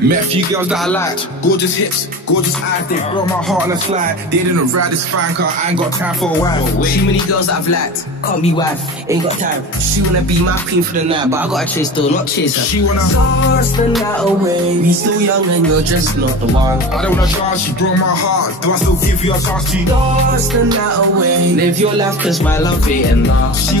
Met a few girls that I liked, gorgeous hips, gorgeous eyes. They broke my heart on a slide. They didn't ride this fine car. I ain't got time for a wife. Too many girls that I've liked, can't be wife, ain't got time. She wanna be my queen for the night, but I gotta chase though, not chase her. She wanna dance the night away. We still young and you're just not the one. I don't wanna dance, she broke my heart. Do I still give you a chance to dance the night away? Live your life cause my love ain't enough. She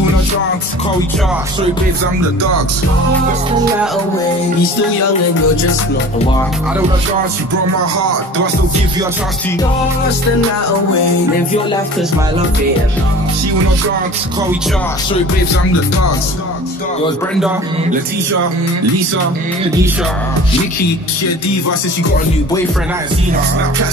wanna dance, call each other. Sorry babes, I'm the dogs. Dance the night away. We still young and you're just not the one. I don't wanna dance, she broke my heart. Do I still give you a chance to dance the night away? Live your life cause my love ain't enough. She wanna dance, call each other. Sorry babes, I'm the dogs. It was Brenda, mm-hmm. Letitia, mm-hmm. Lisa, mm-hmm. Kanisha, ah. Nikki. She a diva since she got a new boyfriend. I ain't seen her. Ah. Snapchat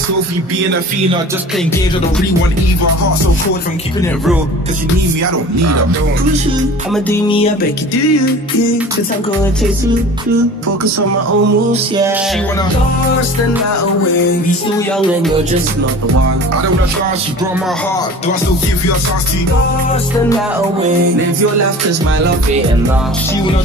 Sophie being a fiend, just playing games. I don't really want either. Heart so cold from keeping it real. Cause you need me, I don't need her. Ah. Push you, I'ma do me, I beg you do you, yeah. Cause I'm gonna chase you, you. Focus on my own moves, yeah. She wanna dance the night away. We still young and you're just not the one. I don't wanna dance, she broke my heart. Do I still give you a chance to dance the night away? Live your life cause my love ain't enough. She wanna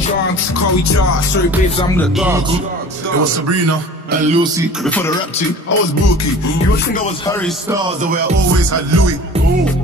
dance, call each other. Sorry babes, I'm the dog. It was Sabrina and Lucy before the rap team. I was Bookie. You would think I was Harry Styles the way I always had Louis.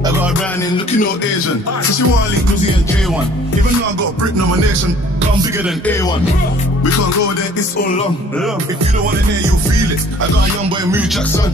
I got a brand in looking all Asian. So she wanna link Lucy and J1. Even though I got Brit nomination, I'm bigger than A1. We can't go there, it's all long. If you don't wanna hear, you feel it. I got a young boy, Mew Jackson.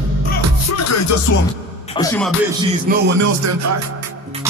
Because just one. If she my babe, she's no one else then.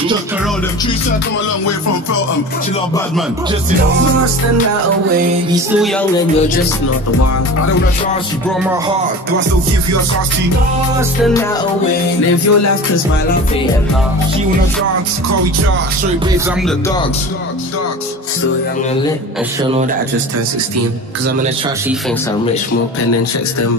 Just Carol, them true side come a long way from Feltham. She love bad man, just in Dance the night away. We still young and you're just not the one. I don't wanna dance, she broke my heart. Do I still give you a chance to dance the night away? Live your life cause my love ain't enough. She wanna dance, call each other. Sorry babes, I'm the dogs. dogs. Still young and lit, and she'll know that I just turned 16. Cause I'm in a trap, she thinks I'm rich, more pen and checks than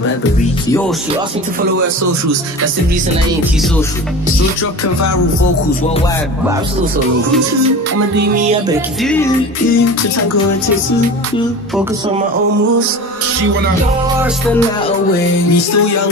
Burberry. Yo, she asked me to follow her socials. That's the reason I ain't too social. Still dropping viral vocals worldwide, but I'm still so. I'ma do me, I beg you do. To tango and you, focus on my own moves. She wanna dance the night away.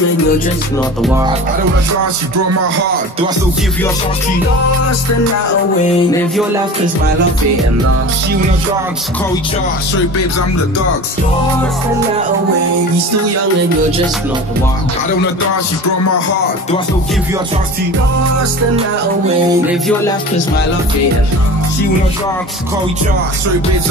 Young you're just not the one. I, I don't wanna she broke my heart. Do I still give you a chance to dance the night away? Live your life cause my love ain't enough. She wanna dance, call each other. Sorry babes, I'm the dogs. Dance the night away. We still young and you're just not the one. I don't wanna dance, she broke my heart. Do I still give you a chance to dance the night away? Live your life cause my love ain't enough. She wanna dance, call each other. Sorry babes,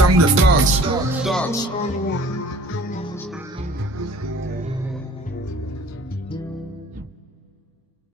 I'm the dogs. dogs.